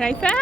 রাইফা?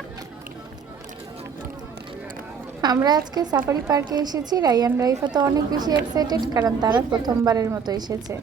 আমরা আজকে সাফারি পার্কে এসেছি। রায়ান, রাইফা তো অনেক বেশি এক্সাইটেড কারণ তারা প্রথমবারের মতো এসেছে।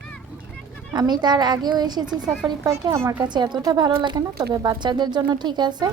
আমি তার আগেও এসেছি সাফারি পার্কে। আমার কাছে এতটা ভালো লাগে না, তবে বাচ্চাদের জন্য ঠিক আছে।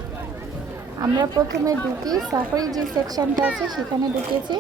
আমরা প্রথমে ঢুকি, সাফারি যে সেকশনটা আছে সেখানে ঢুকেছি।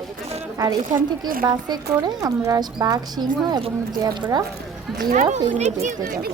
আর এখান থেকে বাসে করে আমরা বাঘ, সিংহ এবং জেব্রা, জিরাফ এগুলো দেখতে যাব।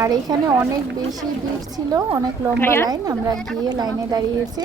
আর এখানে অনেক বেশি ভিড় ছিল অনেক লম্বা লাইন আমরা গিয়ে লাইনে দাঁড়িয়েছি।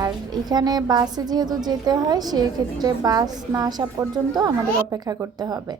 আর এখানে বাসে যেহেতু যেতে হয় সেক্ষেত্রে বাস না আসা পর্যন্ত আমাদের অপেক্ষা করতে হবে।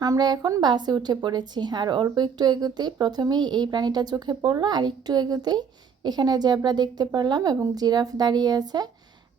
আমরা এখন বাসে উঠে পড়েছি আর অল্প একটু এগোতেই প্রথমেই এই প্রাণীটা চোখে পড়ল আর একটু এগোতেই এখানে জেব্রা দেখতে পারলাম এবং জিরাফ দাঁড়িয়ে আছে।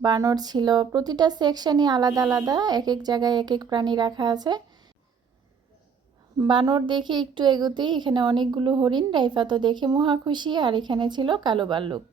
বানর ছিল প্রতিটা সেকশনই আলাদা আলাদা এক এক জায়গায় এক এক প্রাণী রাখা আছে। বানর দেখে একটু এগোতেই এখানে অনেকগুলো হরিণ, রাইফা তো দেখে মহা খুশি, আর এখানে ছিল কালো ভাল্লুক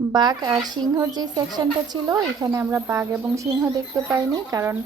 বাঘ আর সিংহর যে সেকশনটা ছিল, এখানে আমরা বাঘ এবং সিংহ দেখতে পাইনি, কারণ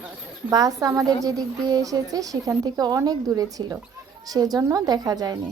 বাস আমাদের যেদিক দিয়ে এসেছে সেখান থেকে অনেক দূরে ছিল, সেজন্য দেখা যায়নি।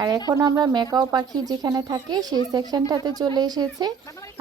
আর এখন আমরা মেকাও পাখি যেখানে থাকে সেই সেকশনটাতে চলে এসেছে,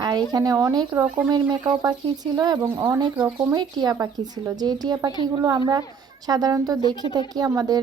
আর এখানে অনেক রকমের মেকাও পাখি ছিল এবং অনেক রকমের টিয়া পাখি ছিল। যে টিয়া পাখিগুলো আমরা সাধারণত দেখে থাকি আমাদের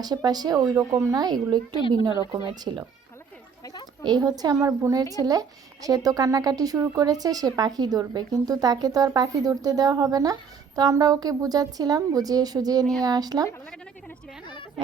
আশেপাশে ওই রকম না, এগুলো একটু ভিন্ন রকমের ছিল। এই হচ্ছে আমার বোনের ছেলে, সে তো কান্নাকাটি শুরু করেছে, সে পাখি ধরবে, কিন্তু তাকে তো আর পাখি ধরতে দেওয়া হবে না। তো আমরা ওকে বুঝাচ্ছিলাম, বুঝিয়ে সুজিয়ে নিয়ে আসলাম।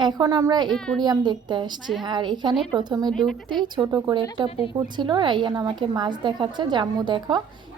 এখন আমরা একুরিয়াম দেখতে আসছি, আর এখানে প্রথমে ডুবতেই ছোট করে একটা পুকুর ছিল রাইয়ান আমাকে মাছ দেখাচ্ছে, জাম্মু দেখো,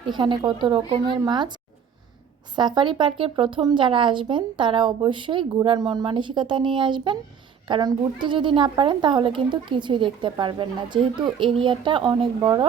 এখানে কত রকমের মাছ। সাফারি পার্কের প্রথম যারা আসবেন, তারা অবশ্যই ঘোরার মন মানসিকতা নিয়ে আসবেন। কারণ ঘুরতে যদি না পারেন, তাহলে কিন্তু কিছুই দেখতে পারবেন না। যেহেতু এরিয়াটা অনেক বড়,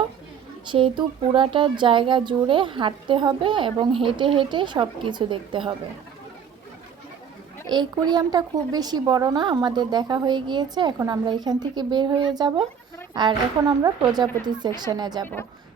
সেহেতু পুরাটা জায়গা জুড়ে হাঁটতে হবে এবং হেঁটে হেঁটে সব কিছু দেখতে হবে। এই কোরিয়ামটা খুব বেশি বড় না, আমাদের দেখা হয়ে গিয়েছে, এখন আমরা এখান থেকে বের হয়ে যাব। আর এখন আমরা প্রজাপতি সেকশনে যাব।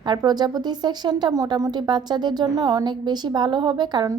আর প্রজাপতি সেকশনটা মোটামুটি বাচ্চাদের জন্য অনেক বেশি ভালো হবে কারণ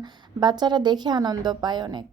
বাচ্চারা দেখে আনন্দ পায় অনেক।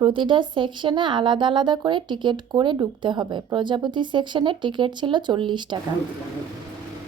প্রতিটা সেকশনে আলাদা আলাদা করে টিকিট করে ঢুকতে হবে। প্রজাপতি সেকশনের টিকিট ছিল চল্লিশ টাকা।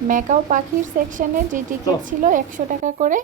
ম্যাকাও পাখির সেকশনে যে টিকিট ছিল একশো টাকা করে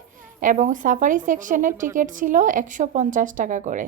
এবং সাফারি সেকশনের টিকিট ছিল একশো পঞ্চাশ টাকা করে।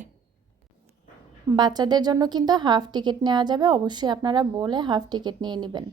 বাচ্চাদের জন্য কিন্তু হাফ টিকিট নেওয়া যাবে। অবশ্যই আপনারা বলে হাফ টিকিট নিয়ে নেবেন।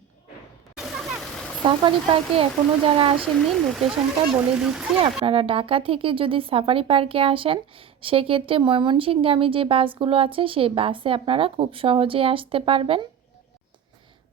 সাফারি পার্কে এখনও যারা আসেননি, লোকেশনটা বলে দিচ্ছি। আপনারা ঢাকা থেকে যদি সাফারি পার্কে আসেন, সেক্ষেত্রে ময়মনসিংগামী যে বাসগুলো আছে, সেই বাসে আপনারা খুব সহজেই আসতে পারবেন।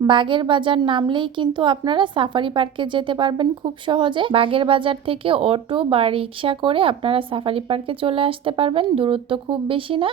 বাগের বাজার নামলেই কিন্তু আপনারা সাফারি পার্কে যেতে পারবেন খুব সহজে। বাগের বাজার থেকে অটো বা রিক্সা করে আপনারা সাফারি পার্কে চলে আসতে পারবেন, দূরত্ব খুব বেশি না।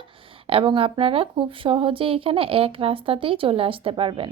এবং আপনারা খুব সহজে এখানে এক রাস্তাতেই চলে আসতে পারবেন।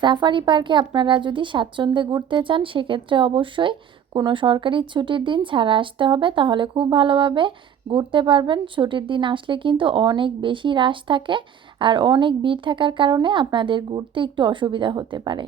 সাফারি পার্কে আপনারা যদি স্বাচ্ছন্দ্যে ঘুরতে চান সেক্ষেত্রে অবশ্যই কোনো সরকারি ছুটির দিন ছাড়া আসতে হবে। তাহলে খুব ভালোভাবে ঘুরতে পারবেন। ছুটির দিন আসলে কিন্তু অনেক বেশি রাশ থাকে আর অনেক ভিড় থাকার কারণে আপনাদের ঘুরতে একটু অসুবিধা হতে পারে।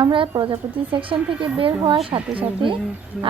আমরা প্রজাপতি সেকশন থেকে বের হওয়ার সাথে সাথে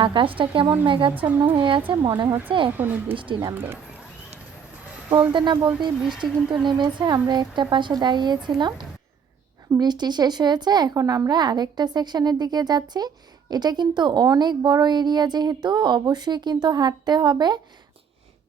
আকাশটা কেমন মেঘাচ্ছন্ন হয়ে আছে মনে হচ্ছে এখনই বৃষ্টি নামবে। বলতে না বলতেই বৃষ্টি কিন্তু নেমেছে, আমরা একটা পাশে দাঁড়িয়েছিলাম। বৃষ্টি শেষ হয়েছে, এখন আমরা আরেকটা সেকশনের দিকে যাচ্ছি। এটা কিন্তু অনেক বড় এরিয়া যেহেতু, অবশ্যই কিন্তু হাঁটতে হবে।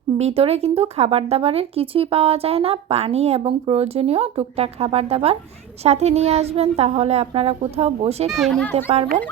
ভিতরে কিন্তু খাবার দাবারের কিছুই পাওয়া যায় না, পানি এবং প্রয়োজনীয় টুকটাক খাবার দাবার সাথে নিয়ে আসবেন, তাহলে আপনারা কোথাও বসে খেয়ে নিতে পারবেন।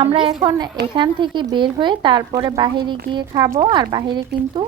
আমরা এখন এখান থেকে বের হয়ে তারপরে বাহিরে গিয়ে খাব, আর বাহিরে কিন্তু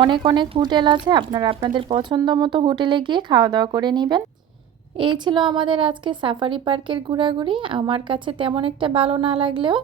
অনেক অনেক হোটেল আছে, আপনারা আপনাদের পছন্দ মতো হোটেলে গিয়ে খাওয়া দাওয়া করে নেবেন। এই ছিল আমাদের আজকে সাফারি পার্কের ঘোরাঘুরি। আমার কাছে তেমন একটা ভালো না লাগলেও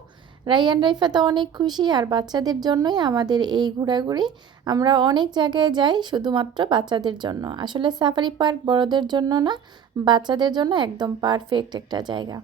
রাইয়ান রাইফা তো অনেক খুশি, আর বাচ্চাদের জন্যই আমাদের এই ঘোরাঘুরি। আমরা অনেক জায়গায় যাই শুধুমাত্র বাচ্চাদের জন্য। আসলে সাফারি পার্ক বড়দের জন্য না, বাচ্চাদের জন্য একদম পারফেক্ট একটা জায়গা।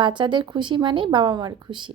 বাচ্চাদের খুশি মানেই বাবা মার খুশি।